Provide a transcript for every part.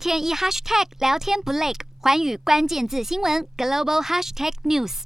天一 hashtag 聊天不累，环宇关键字新闻 global hashtag news。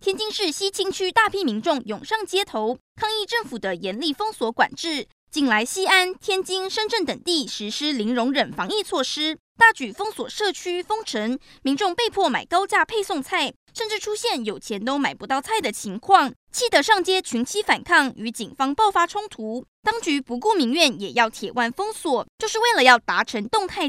天津市西青区大批民众涌上街头抗议政府的严厉封锁管制。近来，西安、天津、深圳等地实施零容忍防疫措施，大举封锁社区、封城，民众被迫买高价配送菜，甚至出现有钱都买不到菜的情况，气得上街群起反抗，与警方爆发冲突。当局不顾民怨，也要铁腕封锁，就是为了要达成动态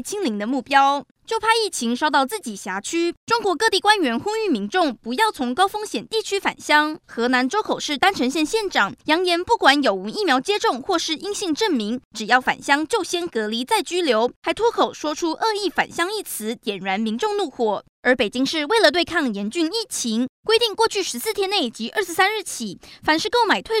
清零的目标。就怕疫情烧到自己辖区，中国各地官员呼吁民众不要从高风险地区返乡。河南周口市郸城县县长扬言，不管有无疫苗接种或是阴性证明，只要返乡就先隔离再拘留，还脱口说出“恶意返乡”一词，点燃民众怒火。而北京市为了对抗严峻疫情，规定过去十四天内及二十三日起，凡是购买退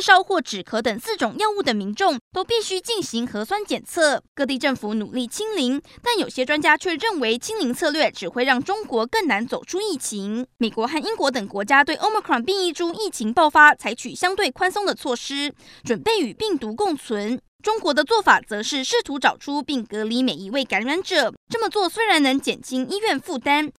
烧或止咳等四种药物的民众，都必须进行核酸检测。各地政府努力清零，但有些专家却认为，清零策略只会让中国更难走出疫情。美国和英国等国家对 Omicron 变异株疫情爆发采取相对宽松的措施，准备与病毒共存。中国的做法则是试图找出并隔离每一位感染者。这么做虽然能减轻医院负担，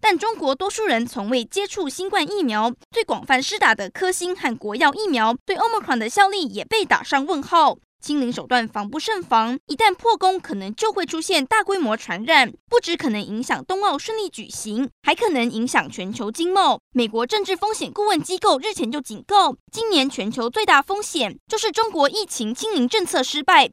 但中国多数人从未接触新冠疫苗，最广泛施打的科兴和国药疫苗对 Omicron 的效力也被打上问号。清零手段防不胜防，一旦破功，可能就会出现大规模传染，不只可能影响冬奥顺利举行，还可能影响全球经贸。美国政治风险顾问机构日前就警告，今年全球最大风险就是中国疫情清零政策失败，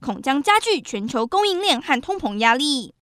恐将加剧全球供应链和通膨压力。